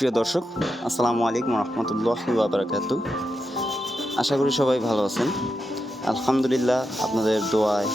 প্রিয় দর্শক, আসসালামু আলাইকুম রহমতুল্লাহ বাবরাকাতু আশা করি সবাই ভালো আছেন। আলহামদুলিল্লাহ আপনাদের দোয়ায়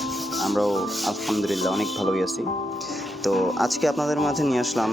আমরাও আলহামদুলিল্লাহ অনেক ভালোই আছি। তো আজকে আপনাদের মাঝে নিয়ে আসলাম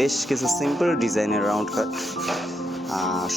বেশ কিছু সিম্পল ডিজাইনের রাউন্ড কাট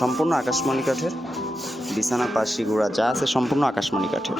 সম্পূর্ণ আকাশমণি কাঠের। বিছানা পাশি গুঁড়া যা আছে সম্পূর্ণ আকাশমণি কাঠের।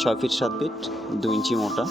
ছয় ফিট সাত ফিট দু ইঞ্চি মোটা।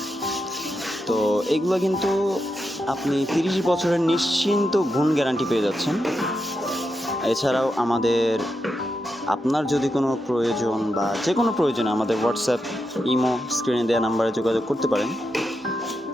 তো এগুলো কিন্তু আপনি তিরিশ বছরের নিশ্চিন্ত গুণ গ্যারান্টি পেয়ে যাচ্ছেন। এছাড়াও আমাদের, আপনার যদি কোনো প্রয়োজন বা যে কোনো প্রয়োজনে আমাদের হোয়াটসঅ্যাপ ইমো স্ক্রিনে দেওয়া নাম্বারে যোগাযোগ করতে পারেন।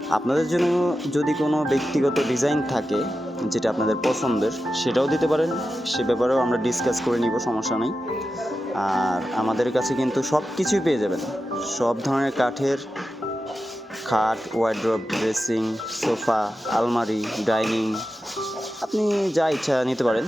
আপনাদের জন্য যদি কোনো ব্যক্তিগত ডিজাইন থাকে, যেটা আপনাদের পছন্দের, সেটাও দিতে পারেন। সে ব্যাপারেও আমরা ডিসকাস করে নিব, সমস্যা নেই। আর আমাদের কাছে কিন্তু সব কিছুই পেয়ে যাবেন। সব ধরনের কাঠের খাট ওয়ার্ড্রপ ড্রেসিং সোফা আলমারি ডাইনিং আপনি যা ইচ্ছা নিতে পারেন।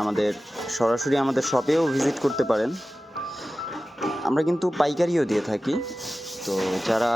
আমাদের সরাসরি আমাদের শপেও ভিজিট করতে পারেন। আমরা কিন্তু পাইকারিও দিয়ে থাকি। তো যারা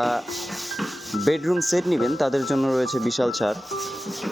বেডরুম সেট নেবেন, তাদের জন্য রয়েছে বিশাল ছাড়।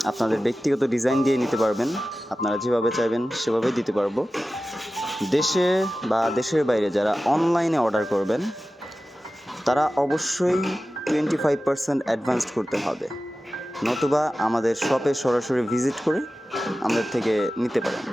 আপনাদের ব্যক্তিগত ডিজাইন দিয়ে নিতে পারবেন। আপনারা যেভাবে চাইবেন, সেভাবেই দিতে পারব। দেশে বা দেশের বাইরে যারা অনলাইনে অর্ডার করবেন, তারা অবশ্যই টোয়েন্টি ফাইভ পার্সেন্ট অ্যাডভান্স করতে হবে। নতুবা আমাদের শপে সরাসরি ভিজিট করে আমাদের থেকে নিতে পারেন।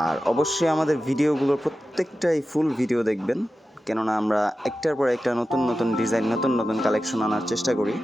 আর অবশ্যই আমাদের ভিডিওগুলোর প্রত্যেকটাই ফুল ভিডিও দেখবেন। কেননা আমরা একটার পর একটা নতুন নতুন ডিজাইন, নতুন নতুন কালেকশন আনার চেষ্টা করি।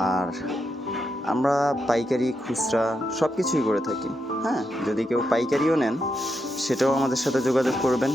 আর আমরা পাইকারি, খুচরা সব কিছুই করে থাকি। হ্যাঁ যদি কেউ পাইকারিও নেন, সেটাও আমাদের সাথে যোগাযোগ করবেন।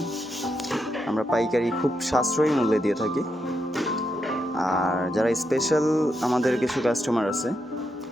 আমরা পাইকারি খুব সাশ্রয়ী মূল্যে দিয়ে থাকি। আর যারা স্পেশাল আমাদের কিছু কাস্টমার আছে,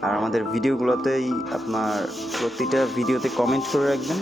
আর আমাদের ভিডিওগুলোতেই আপনার প্রতিটা ভিডিওতে কমেন্ট করে রাখবেন।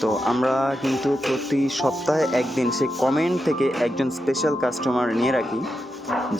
তো আমরা কিন্তু প্রতি সপ্তাহে একদিন সেই কমেন্ট থেকে একজন স্পেশাল কাস্টমার নিয়ে রাখি,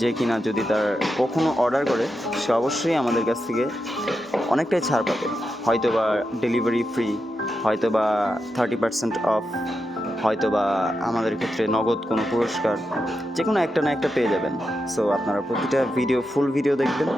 যে কিনা যদি তার কখনো অর্ডার করে, সে অবশ্যই আমাদের কাছ থেকে অনেকটাই ছাড় পাবে। হয়তো বা ডেলিভারি ফ্রি হয়তো বা থার্টি পার্সেন্ট অফ হয়তো বা আমাদের ক্ষেত্রে নগদ কোনো পুরস্কার যে কোনো একটা না একটা পেয়ে যাবেন। সো আপনারা প্রতিটা ভিডিও ফুল ভিডিও দেখবেন।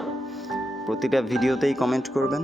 প্রতিটা ভিডিওতেই কমেন্ট করবেন।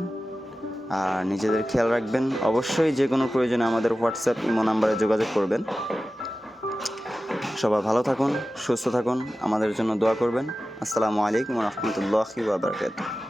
আর নিজেদের খেয়াল রাখবেন। অবশ্যই যে কোনো প্রয়োজনে আমাদের হোয়াটসঅ্যাপ ইমো নাম্বারে যোগাযোগ করবেন। সবাই ভালো থাকুন, সুস্থ থাকুন। আমাদের জন্য দোয়া করবেন। আসসালামু আলাইকুম রহমতুল্লাহি ওয়া বারাকাতুহু।